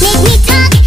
Make me talk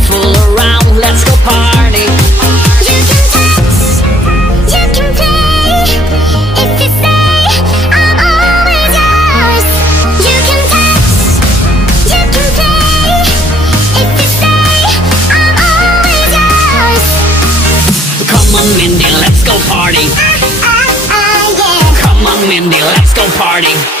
Come on, Mindy, let's go party. Uh, uh, uh, yeah. Come on, Mindy, let's go party.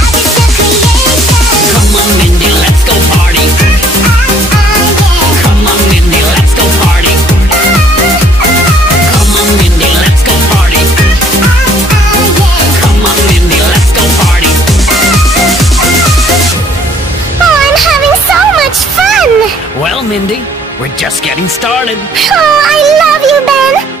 Mindy. We're just getting started. Oh, I love you, Ben!